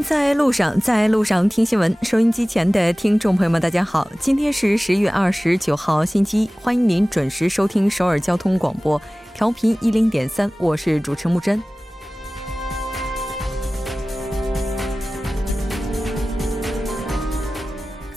在路上，在路上听新闻。收音机前的听众朋友们，大家好，今天是十月二十九号，星期一，欢迎您准时收听首尔交通广播，调频一零点三，我是主持木真。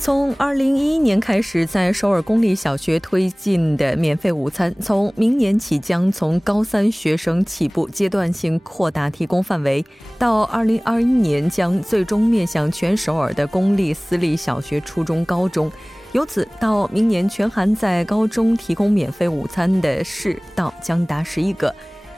从二零一一年开始，在首尔公立小学推进的免费午餐，从明年起将从高三学生起步阶段性扩大提供范围，到二零二一年将最终面向全首尔的公立、私立小学、初中、高中。由此到明年，全韩在高中提供免费午餐的市道将达十一个。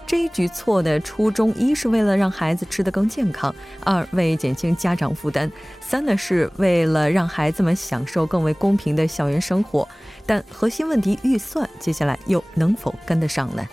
这一举措的初衷，一是为了让孩子吃得更健康，二为减轻家长负担，三呢是为了让孩子们享受更为公平的校园生活。但核心问题，预算接下来又能否跟得上呢？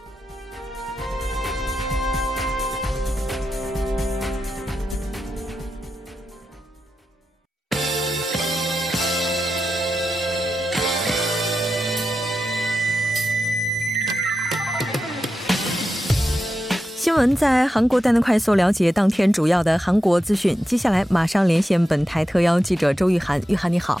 在韩国带您快速了解当天主要的韩国资讯。接下来马上连线本台特邀记者周玉涵，玉涵你好，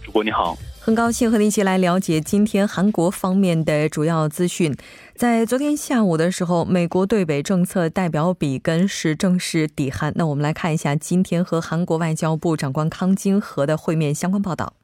主播你好，很高兴和你一起来了解今天韩国方面的主要资讯。在昨天下午的时候，美国对北政策代表比根是正式抵韩。那我们来看一下今天和韩国外交部长官康金和的会面相关报道。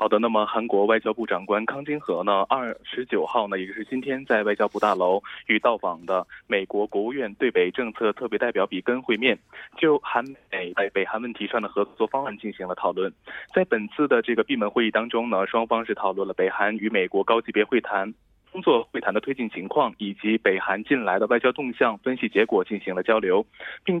好的，那么韩国外交部长官康金和呢，二十九号呢，也就是今天在外交部大楼与到访的美国国务院对北政策特别代表比根会面，就韩美在北韩问题上的合作方案进行了讨论。在本次的这个闭门会议当中呢，双方是讨论了北韩与美国高级别会谈。工作会谈的推进情况以及北韩近来的外交动向分析结果进行了交流，并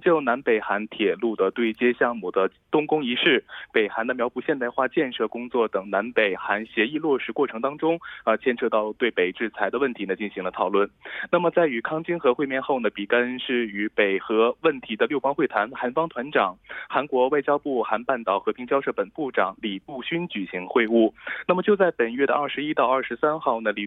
就南北韩铁路的对接项目的动工仪式、北韩的苗圃现代化建设工作等南北韩协议落实过程当中，啊牵扯到对北制裁的问题呢进行了讨论。那么在与康金和会面后呢，比干是与北核问题的六方会谈韩方团长、韩国外交部韩半岛和平交涉本部长李步勋举行会晤。那么就在本月的二十一到二十三号呢，李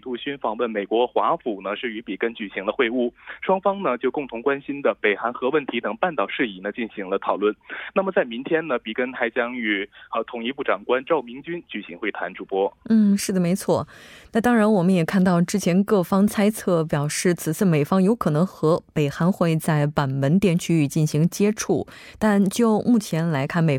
步勋访。问美国华府呢是与比根举行了会晤，双方呢就共同关心的北韩核问题等半岛事宜呢进行了讨论。那么在明天呢，比根还将与呃统一部长官赵明军举行会谈。主播，嗯，是的，没错。那当然，我们也看到之前各方猜测表示，此次美方有可能和北韩会在板门店区域进行接触，但就目前来看，美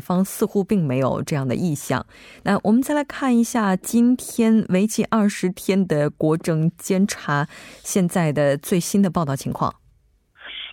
方似乎并没有这样的意向。那我们再来看一下今天为期二十天的国政。监察现在的最新的报道情况。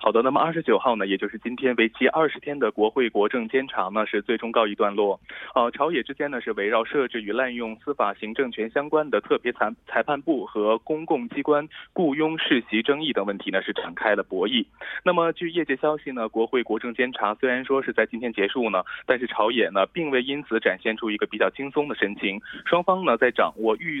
好的，那么二十九号呢，也就是今天为期二十天的国会国政监察呢，是最终告一段落。呃，朝野之间呢是围绕设置与滥用司法行政权相关的特别裁裁判部和公共机关雇佣世袭争议等问题呢是展开了博弈。那么据业界消息呢，国会国政监察虽然说是在今天结束呢，但是朝野呢并未因此展现出一个比较轻松的神情。双方呢在掌握预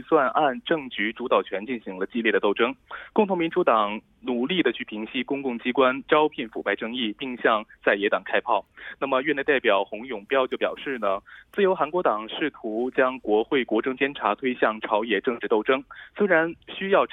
算案政局主导权进行了激烈的斗争。共同民主党努力的去平息公共机关。招聘腐败争议，并向在野党开炮。那么，院内代表洪永标就表示呢，自由韩国党试图将国会国政监察推向朝野政治斗争，虽然需要。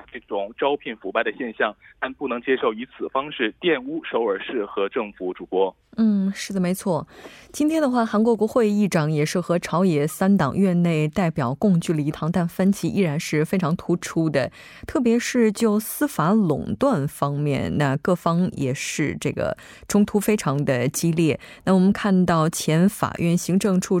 这种招聘腐败的现象，但不能接受以此方式玷污首尔市和政府。主播，嗯，是的，没错。今天的话，韩国国会议长也是和朝野三党院内代表共聚了一堂，但分歧依然是非常突出的。特别是就司法垄断方面，那各方也是这个冲突非常的激烈。那我们看到前法院行政处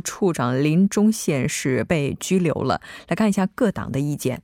处长林忠宪是被拘留了。来看一下各党的意见。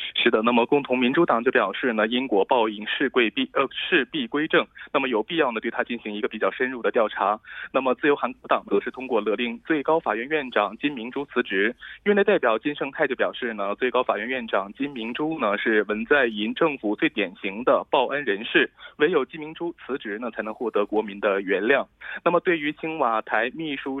是的，那么共同民主党就表示呢，因果报应，事贵必呃事必归正，那么有必要呢对他进行一个比较深入的调查。那么自由韩国党则是通过勒令最高法院院长金明珠辞职。院内代表金圣泰就表示呢，最高法院院长金明珠呢是文在寅政府最典型的报恩人士，唯有金明珠辞职呢才能获得国民的原谅。那么对于青瓦台秘书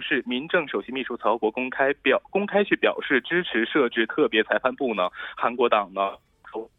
室民政首席秘书曹国公开表公开去表示支持设置特别裁判部呢，韩国党呢。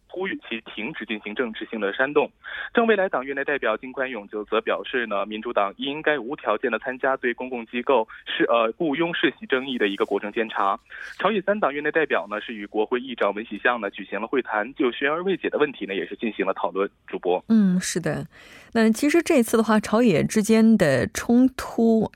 呼吁其停止进行政治性的煽动。正未来党院内代表金宽永就则表示呢，民主党应该无条件的参加对公共机构是呃雇佣世袭争议的一个国政监察。朝野三党院内代表呢是与国会议长文喜相呢举行了会谈，就悬而未解的问题呢也是进行了讨论。主播，嗯，是的。那其实这次的话，朝野之间的冲突。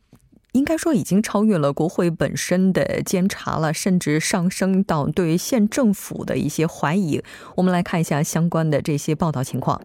应该说已经超越了国会本身的监察了，甚至上升到对县政府的一些怀疑。我们来看一下相关的这些报道情况。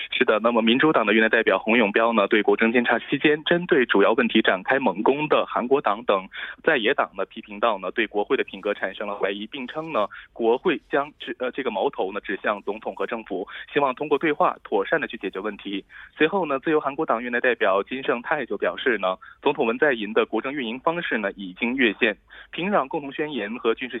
是的，那么民主党的院内代表洪永标呢，对国政监察期间针对主要问题展开猛攻的韩国党等在野党呢，批评到呢，对国会的品格产生了怀疑，并称呢，国会将指呃这个矛头呢指向总统和政府，希望通过对话妥善的去解决问题。随后呢，自由韩国党院内代表金圣泰就表示呢，总统文在寅的国政运营方式呢已经越线，平壤共同宣言和军事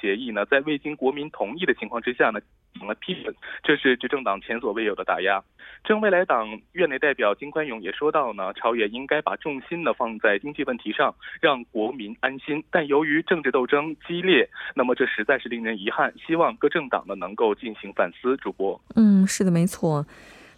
协议呢，在未经国民同意的情况之下呢，进行了批准，这是执政党前所未有的打压。正未来党院内代表金宽勇也说到呢，超越应该把重心呢放在经济问题上，让国民安心。但由于政治斗争激烈，那么这实在是令人遗憾。希望各政党呢能够进行反思。主播，嗯，是的，没错。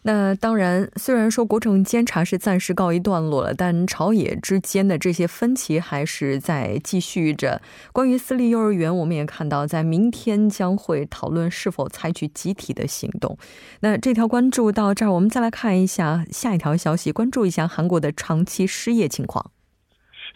那当然，虽然说国政监察是暂时告一段落了，但朝野之间的这些分歧还是在继续着。关于私立幼儿园，我们也看到，在明天将会讨论是否采取集体的行动。那这条关注到这儿，我们再来看一下下一条消息，关注一下韩国的长期失业情况。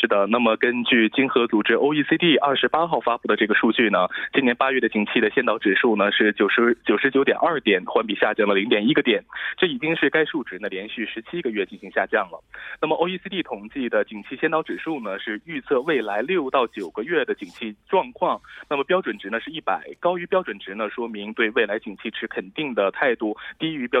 是的，那么根据经合组织 OECD 二十八号发布的这个数据呢，今年八月的景气的先导指数呢是九十九十九点二点，环比下降了零点一个点，这已经是该数值呢连续十七个月进行下降了。那么 OECD 统计的景气先导指数呢是预测未来六到九个月的景气状况，那么标准值呢是一百，高于标准值呢说明对未来景气持肯定的态度，低于标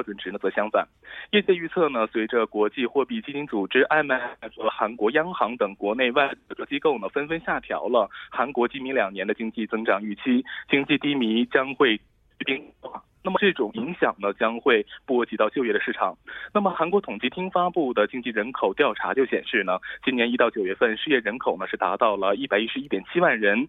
准值呢则相反。业界预测呢，随着国际货币基金组织 IMF 和韩国央行等国国内外的机构呢，纷纷下调了韩国今明两年的经济增长预期，经济低迷将会变化。那么这种影响呢，将会波及到就业的市场。那么韩国统计厅发布的经济人口调查就显示呢，今年一到九月份失业人口呢是达到了一百一十一点七万人，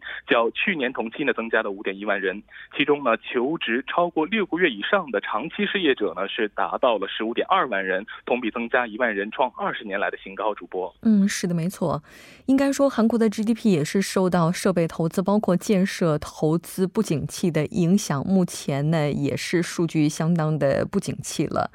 较去年同期呢增加了五点一万人。其中呢，求职超过六个月以上的长期失业者呢是达到了十五点二万人，同比增加一万人，创二十年来的新高。主播，嗯，是的，没错。应该说，韩国的 GDP 也是受到设备投资，包括建设投资不景气的影响。目前呢，也是是数据相当的不景气了。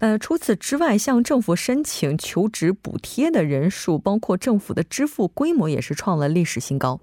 那除此之外，向政府申请求职补贴的人数，包括政府的支付规模，也是创了历史新高。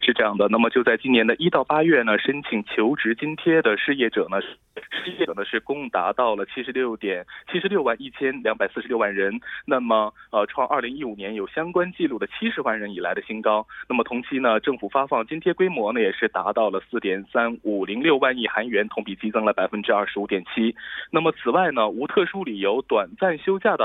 是这样的，那么就在今年的一到八月呢，申请求职津贴的失业者呢，失业者呢是共达到了七十六点七十六万一千两百四十六万人，那么呃创二零一五年有相关记录的七十万人以来的新高。那么同期呢，政府发放津贴规模呢也是达到了四点三五零六万亿韩元，同比激增了百分之二十五点七。那么此外呢，无特殊理由短暂休假的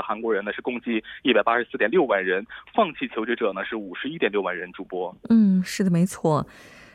韩国人呢是共计一百八十四点六万人，放弃求职者呢是五十一点六万人。主播，嗯，是的，没没错。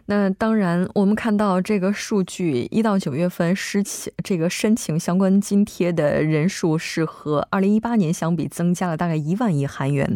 那当然，我们看到这个数据，一到九月份申请这个申请相关津贴的人数是和二零一八年相比增加了大概一万亿韩元。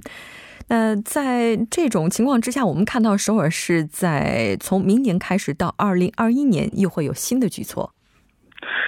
那在这种情况之下，我们看到首尔是在从明年开始到二零二一年又会有新的举措。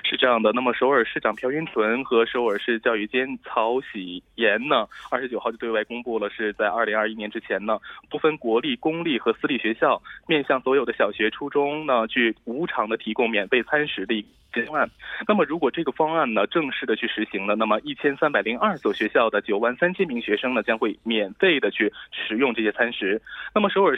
是这样的，那么首尔市长朴元淳和首尔市教育监曹喜延呢，二十九号就对外公布了，是在二零二一年之前呢，不分国立、公立和私立学校，面向所有的小学、初中呢，去无偿的提供免费餐食的。方案，那么如果这个方案呢正式的去实行了，那么一千三百零二所学校的九万三千名学生呢将会免费的去食用这些餐食。那么首尔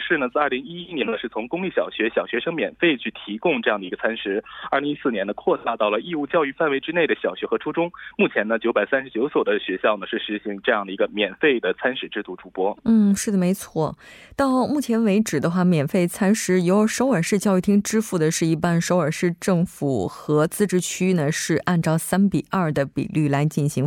市呢在二零一一年呢是从公立小学小学生免费去提供这样的一个餐食，二零一四年呢扩大到了义务教育范围之内的小学和初中，目前呢九百三十九所的学校呢是实行这样的一个免费的餐食制度。主播，嗯，是的，没错。到目前为止的话，免费餐食由首尔市教育厅支付的是一半，首尔市政府和自治区呢是按照三比二的比率来进行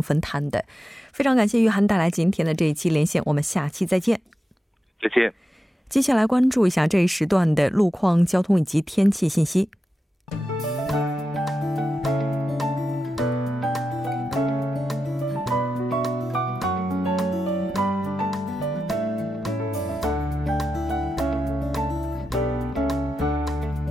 分摊的。非常感谢玉涵带来今天的这一期连线，我们下期再见。再见。接下来关注一下这一时段的路况、交通以及天气信息。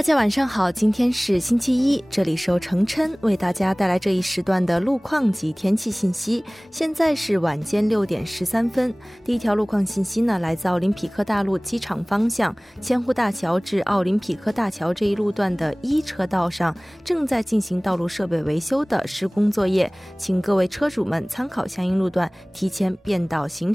大家晚上好，今天是星期一，这里是由程琛为大家带来这一时段的路况及天气信息。现在是晚间六点十三分，第一条路况信息呢，来自奥林匹克大陆机场方向千户大桥至奥林匹克大桥这一路段的一车道上正在进行道路设备维修的施工作业，请各位车主们参考相应路段，提前变道行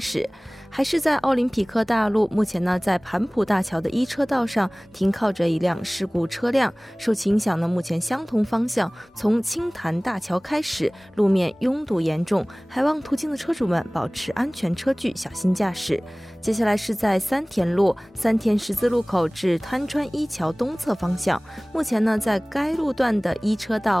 驶。还是在奥林匹克大陆，目前呢，在盘浦大桥的一车道上停靠着一辆事故车辆，受其影响呢，目前相同方向从青潭大桥开始，路面拥堵严重，还望途经的车主们保持安全车距，小心驾驶。接下来是在三田路三田十字路口至滩川一桥东侧方向，目前呢，在该路段的一车道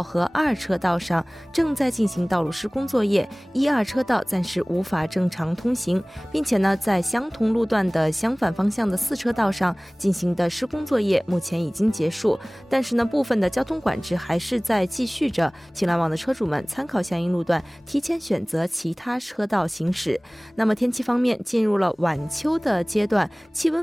和二车道上正在进行道路施工作业，一二车道暂时无法正常通行，并且呢。在相同路段的相反方向的四车道上进行的施工作业目前已经结束，但是呢，部分的交通管制还是在继续着，请来往的车主们参考相应路段，提前选择其他车道行驶。那么天气方面，进入了晚秋的阶段，气温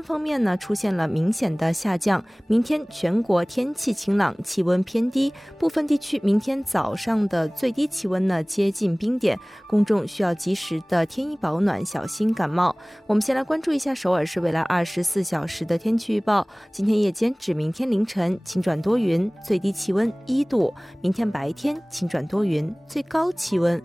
方面呢出现了明显的下降。明天全国天气晴朗，气温偏低，部分地区明天早上的最低气温呢接近冰点，公众需要及时的添衣保暖，小心感冒。我们先来关注一下首尔市未来二十四小时的天气预报。今天夜间至明天凌晨晴转多云，最低气温一度；明天白天晴转多云，最高气温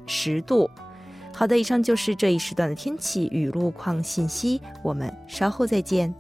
十度。好的，以上就是这一时段的天气与路况信息。我们稍后再见。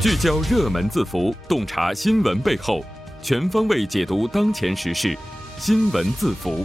聚焦热门字符，洞察新闻背后，全方位解读当前时事。新闻字符，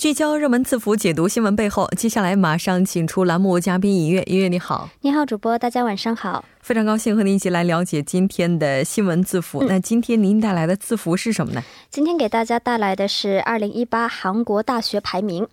聚焦热门字符，解读新闻背后。接下来马上请出栏目嘉宾尹月，尹月你好，你好，主播，大家晚上好，非常高兴和您一起来了解今天的新闻字符。那今天您带来的字符是什么呢？今天给大家带来的是二零一八韩国大学排名。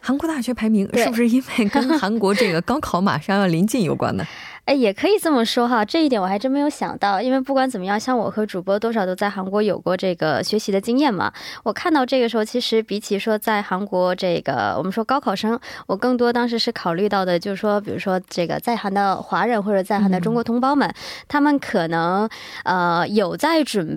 韩国大学排名是不是因为跟韩国这个高考马上要临近有关呢？哎，也可以这么说哈，这一点我还真没有想到。因为不管怎么样，像我和主播多少都在韩国有过这个学习的经验嘛。我看到这个时候，其实比起说在韩国这个我们说高考生，我更多当时是考虑到的，就是说，比如说这个在韩的华人或者在韩的中国同胞们，他们可能呃有在准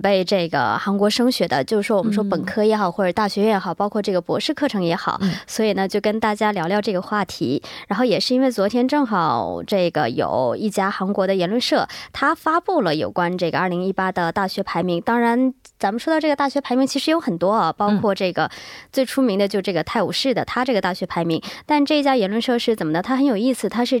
备这个韩国升学的，就是说我们说本科也好，或者大学也好，包括这个博士课程也好。所以呢，就跟大家聊聊这个话题。然后也是因为昨天正好这个有。一家韩国的言论社，它发布了有关这个二零一八的大学排名。当然，咱们说到这个大学排名，其实有很多啊，包括这个最出名的就这个泰晤士的，它这个大学排名。但这一家言论社是怎么的？它很有意思，它是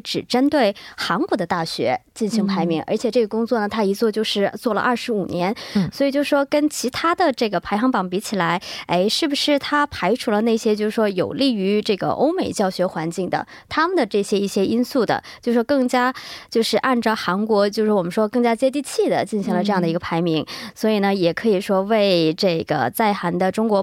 只针对韩国的大学进行排名，而且这个工作呢，它一做就是做了二十五年。所以就说跟其他的这个排行榜比起来，哎，是不是它排除了那些就是说有利于这个欧美教学环境的他们的这些一些因素的，就是说更加。就是按照韩国，就是我们说更加接地气的进行了这样的一个排名，所以呢，也可以说为这个在韩的中国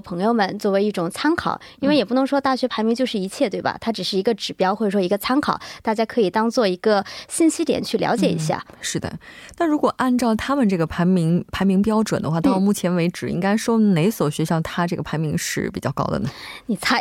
朋友们作为一种参考，因为也不能说大学排名就是一切，对吧？它只是一个指标或者说一个参考，大家可以当做一个信息点去了解一下。是的，那如果按照他们这个排名排名标准的话，到目前为止，应该说哪所学校它这个排名是比较高的呢？你猜？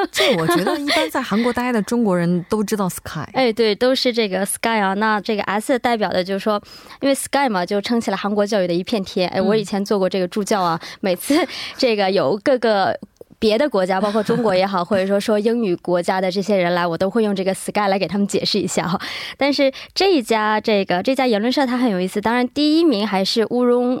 这我觉得一般在韩国 待的中国人都知道 Sky。哎，对，都是这个 Sky 啊。那这个 S 代表的就是说，因为 Sky 嘛，就撑起了韩国教育的一片天。哎，我以前做过这个助教啊，每次这个有各个。别的国家，包括中国也好，或者说说英语国家的这些人来，我都会用这个 Sky 来给他们解释一下哈。但是这一家这个这家言论社它很有意思，当然第一名还是毋庸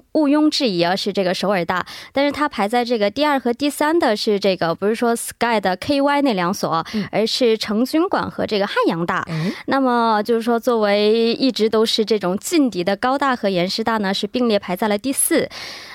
毋庸置疑啊，是这个首尔大。但是它排在这个第二和第三的是这个不是说 Sky 的 KY 那两所，而是成均馆和这个汉阳大。那么就是说，作为一直都是这种劲敌的高大和延师大呢，是并列排在了第四。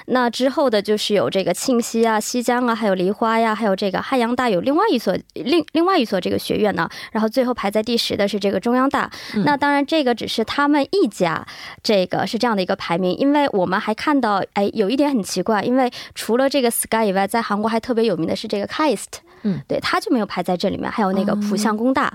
那之后的就是有这个庆熙啊、西江啊，还有梨花呀，还有这个汉阳大有另外一所另另外一所这个学院呢。然后最后排在第十的是这个中央大。那当然这个只是他们一家，这个是这样的一个排名。因为我们还看到，哎，有一点很奇怪，因为除了这个 Sky 以外，在韩国还特别有名的是这个 KAIST。嗯，对，他就没有排在这里面。还有那个浦项工大。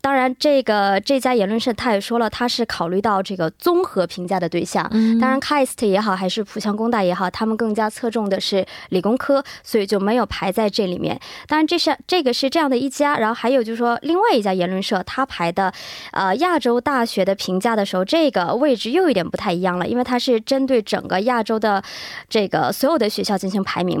当然，这个这家言论社他也说了，他是考虑到这个综合评价的对象。嗯，当然，KAIST 也好，还是浦项工大也好，他们更加侧重的是理工科，所以就没有排在这里面。当然，这是这个是这样的一家，然后还有就是说，另外一家言论社他排的，呃，亚洲大学的评价的时候，这个位置又有点不太一样了，因为它是针对整个亚洲的这个所有的学校进行排名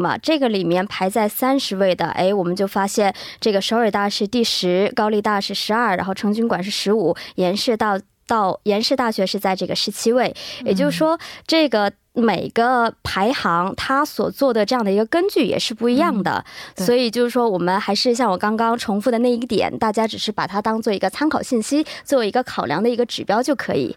嘛。这个里面排在三十位的，哎，我们就发现这个首尔大是第十，高丽大是十二，然后成均馆是十五，延世到到延世大学是在这个十七位，也就是说这个。每个排行它所做的这样的一个根据也是不一样的，所以就是说，我们还是像我刚刚重复的那一点，大家只是把它当做一个参考信息，作为一个考量的一个指标就可以。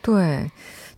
对。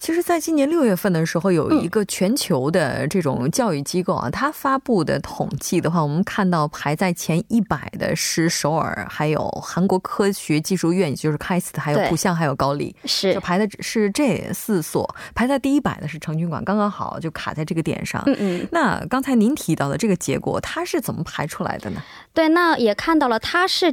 其实，在今年六月份的时候，有一个全球的这种教育机构啊，它发布的统计的话，我们看到排在前一百的是首尔，还有韩国科学技术院，也就是 KAIST，还有浦项，还有高丽，是就排的是这四所。排在第一百的是成均馆，刚刚好就卡在这个点上。嗯嗯。那刚才您提到的这个结果，它是怎么排出来的呢？对，那也看到了，它是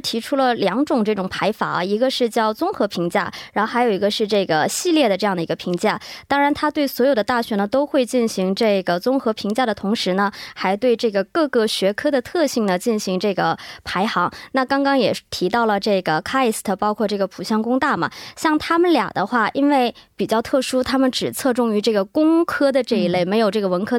提出了两种这种排法啊，一个是叫综合评价，然后还有一个是这个系列的这样的一个评价。当然，他对所有的大学呢都会进行这个综合评价的同时呢，还对这个各个学科的特性呢进行这个排行。那刚刚也提到了这个 KAIST，包括这个浦项工大嘛，像他们俩的话，因为比较特殊，他们只侧重于这个工科的这一类，没有这个文科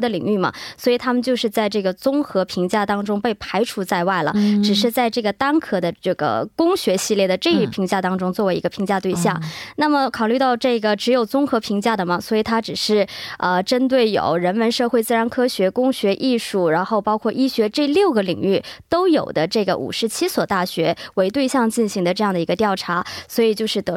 的领域嘛，所以他们就是在这个综合评价当中被排除在外了，只是在这个单科的这个工学系列的这一评价当中作为一个评价对象。那么考虑到这个只有综合评价的嘛。所以它只是呃针对有人文、社会、自然科学、工学、艺术，然后包括医学这六个领域都有的这个五十七所大学为对象进行的这样的一个调查，所以就是得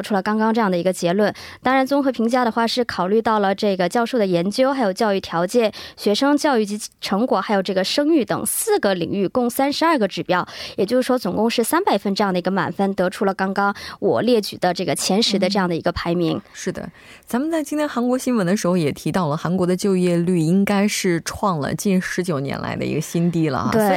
出了刚刚这样的一个结论。当然，综合评价的话是考虑到了这个教授的研究，还有教育条件、学生教育及成果，还有这个声誉等四个领域，共三十二个指标，也就是说总共是三百分这样的一个满分，得出了刚刚我列举的这个前十的这样的一个排名。是的，咱们在今天韩国。新闻的时候也提到了，韩国的就业率应该是创了近十九年来的一个新低了啊。对，所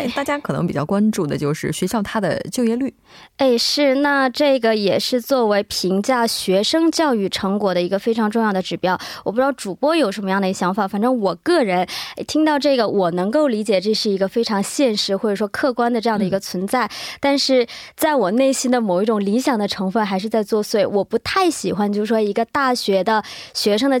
以大家可能比较关注的就是学校它的就业率。哎，是，那这个也是作为评价学生教育成果的一个非常重要的指标。我不知道主播有什么样的想法，反正我个人听到这个，我能够理解这是一个非常现实或者说客观的这样的一个存在。但是在我内心的某一种理想的成分还是在作祟。我不太喜欢，就是说一个大学的学生的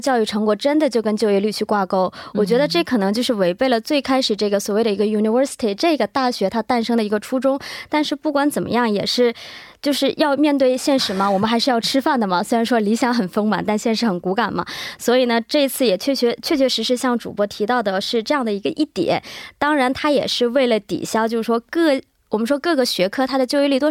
教育。教育成果真的就跟就业率去挂钩，我觉得这可能就是违背了最开始这个所谓的一个 university 这个大学它诞生的一个初衷。但是不管怎么样，也是就是要面对现实嘛，我们还是要吃饭的嘛。虽然说理想很丰满，但现实很骨感嘛。所以呢，这次也确确确确实实向主播提到的是这样的一个一点。当然，他也是为了抵消，就是说各。我们说各个学科它的就业率多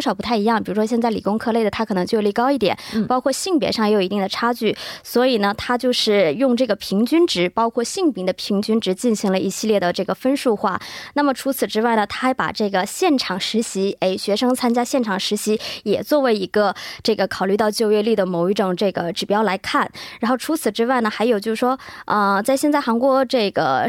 少不太一样，比如说现在理工科类的它可能就业率高一点，包括性别上也有一定的差距，所以呢，它就是用这个平均值，包括性别的平均值进行了一系列的这个分数化。那么除此之外呢，他还把这个现场实习，哎，学生参加现场实习也作为一个这个考虑到就业率的某一种这个指标来看。然后除此之外呢，还有就是说，呃，在现在韩国这个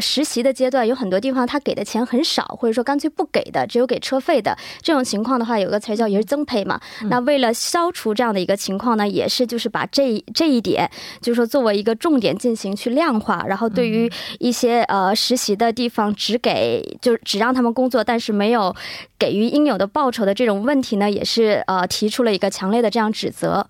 实习的阶段，有很多地方他给的钱很少，或者说干脆不给的，只有给车费。的这种情况的话，有个词叫“也是增配”嘛。那为了消除这样的一个情况呢，也是就是把这这一点，就是说作为一个重点进行去量化。然后对于一些呃实习的地方，只给就只让他们工作，但是没有给予应有的报酬的这种问题呢，也是呃提出了一个强烈的这样指责。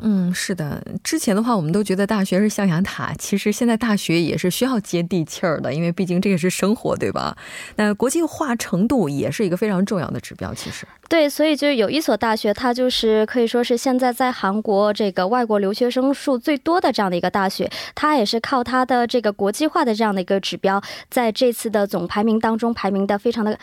嗯，是的。之前的话，我们都觉得大学是象牙塔，其实现在大学也是需要接地气儿的，因为毕竟这个是生活，对吧？那国际化程度也是一个非常重要的指标。其实，对，所以就是有一所大学，它就是可以说是现在在韩国这个外国留学生数最多的这样的一个大学，它也是靠它的这个国际化的这样的一个指标，在这次的总排名当中排名的非常的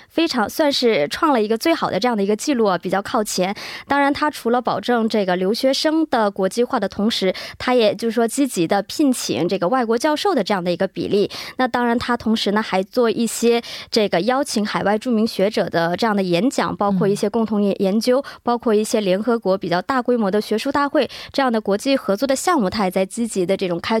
非常，算是创了一个最好的这样的一个记录啊，比较靠前。当然，它除了保证这个留学生的国际化的同时，它也就是说积极的聘请这个外国教授的这样的一个比例。那当然，它同时呢还做一些这个邀请海外著名学者的这样的演讲。包括一些共同研研究，包括一些联合国比较大规模的学术大会这样的国际合作的项目，它也在积极的这种开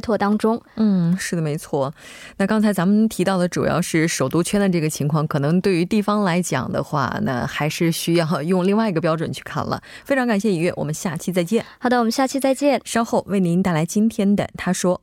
拓当中。嗯，是的，没错。那刚才咱们提到的主要是首都圈的这个情况，可能对于地方来讲的话，那还是需要 用另外一个标准去看了。非常感谢尹月，我们下期再见。好的，我们下期再见。稍后为您带来今天的他说。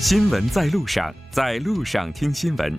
新闻在路上，在路上听新闻。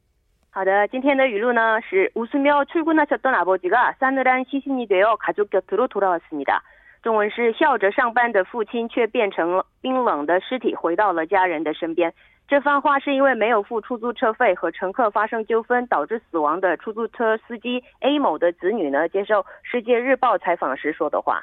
好的，今天的语录呢是웃으며출근하셨던아버지가싸늘한시신이되어가족곁으로돌아왔습니다中文是笑着上班的父亲却变成了冰冷的尸体，回到了家人的身边。这番话是因为没有付出租车费和乘客发生纠纷导致死亡的出租车司机 A 某的子女呢接受《世界日报》采访时说的话。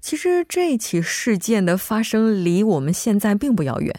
其实这起事件的发生离我们现在并不遥远。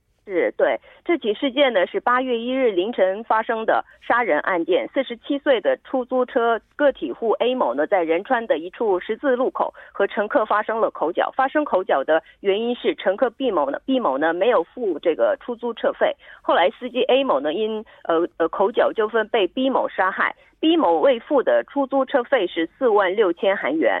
是对 这起事件呢，是八月一日凌晨发生的杀人案件。四十七岁的出租车个体户 A 某呢，在仁川的一处十字路口和乘客发生了口角。发生口角的原因是乘客 B 某呢，B 某呢没有付这个出租车费。后来司机 A 某呢，因呃呃口角纠纷被 B 某杀害。B 某未付的出租车费是四万六千韩元。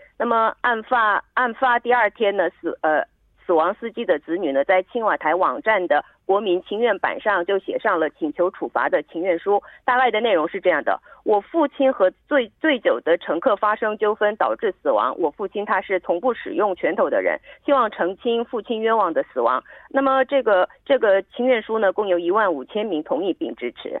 那么案发案发第二天呢，是呃。死亡司机的子女呢，在青瓦台网站的国民情愿版上就写上了请求处罚的请愿书。大概的内容是这样的：我父亲和醉醉酒的乘客发生纠纷，导致死亡。我父亲他是从不使用拳头的人，希望澄清父亲冤枉的死亡。那么这个这个请愿书呢，共有一万五千名同意并支持。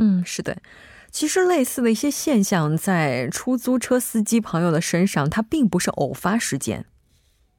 嗯，是的。其实类似的一些现象，在出租车司机朋友的身上，它并不是偶发事件。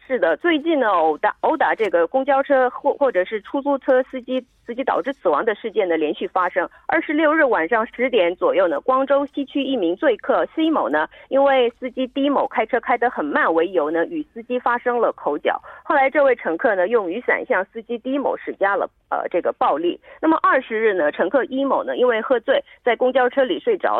是的，最近呢，殴打殴打这个公交车或或者是出租车司机。司机导致死亡的事件呢连续发生。二十六日晚上十点左右呢，光州西区一名醉客 C 某呢，因为司机 D 某开车开得很慢为由呢，与司机发生了口角。后来这位乘客呢，用雨伞向司机 D 某施加了呃这个暴力。那么二十日呢，乘客 E 某呢，因为喝醉在公交车里睡着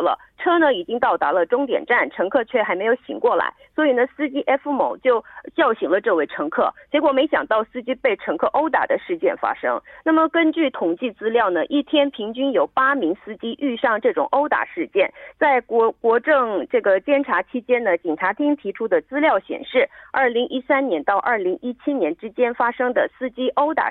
了，车呢已经到达了终点站，乘客却还没有醒过来，所以呢，司机 F 某就叫醒了这位乘客。结果没想到司机被乘客殴打的事件发生。那么根据统计资料呢，一天平均有八名司机遇上这种殴打事件。在国国政这个监察期间呢，警察厅提出的资料显示，二零一三年到二零一七年之间发生的司机殴打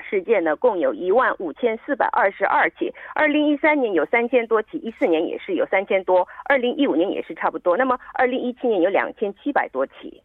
事件呢，共有一万五千四百二十二起。二零一三年有三千多起，一四年也是有三千多，二零一五年也是差不多。那么二零一七年有两千七百多起。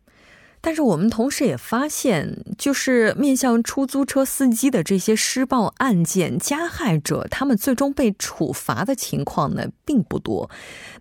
但是我们同时也发现，就是面向出租车司机的这些施暴案件，加害者他们最终被处罚的情况呢，并不多。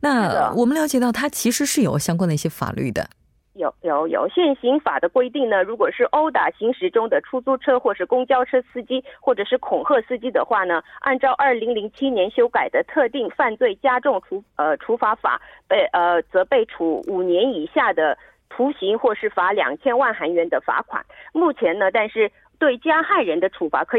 那我们了解到，它其实是有相关的一些法律的。有有有，现行法的规定呢，如果是殴打行驶中的出租车或是公交车司机，或者是恐吓司机的话呢，按照二零零七年修改的特定犯罪加重处呃处罚法，被呃则被处五年以下的。徒刑或是罚两千万韩元的罚款。目前呢，但是对加害人的处罚可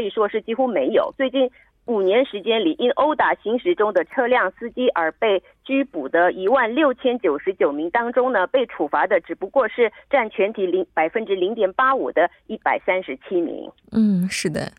以说是几乎没有。最近五年时间里，因殴打行驶中的车辆司机而被拘捕的一万六千九十九名当中呢，被处罚的只不过是占全体零百分之零点八五的一百三十七名。嗯，是的，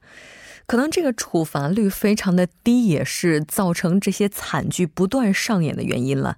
可能这个处罚率非常的低，也是造成这些惨剧不断上演的原因了。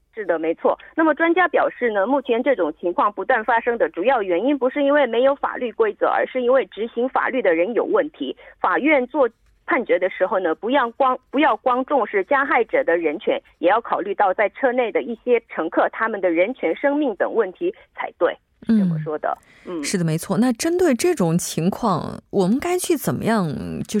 是的，没错。那么专家表示呢，目前这种情况不断发生的主要原因，不是因为没有法律规则，而是因为执行法律的人有问题。法院做判决的时候呢，不要光不要光重视加害者的人权，也要考虑到在车内的一些乘客他们的人权、生命等问题才对。是这么说的，嗯，是的，没错。那针对这种情况，我们该去怎么样，就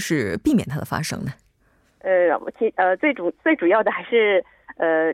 是避免它的发生呢？呃，其呃最主最主要的还是呃，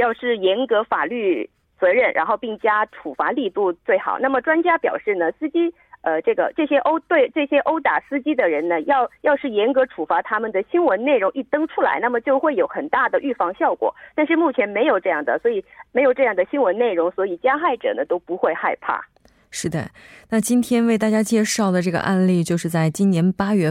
要是严格法律责任，然后并加处罚力度最好。那么专家表示呢，司机。呃，这个这些殴对这些殴打司机的人呢，要要是严格处罚他们的新闻内容一登出来，那么就会有很大的预防效果。但是目前没有这样的，所以没有这样的新闻内容，所以加害者呢都不会害怕。是的，那今天为大家介绍的这个案例，就是在今年八月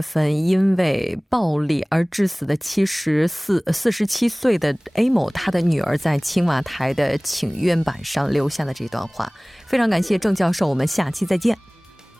份因为暴力而致死的七十四四十七岁的 A 某，他的女儿在青瓦台的请愿板上留下的这段话。非常感谢郑教授，我们下期再见。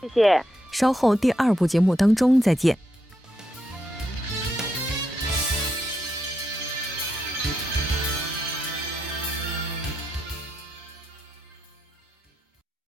谢谢。稍后第二部节目当中再见。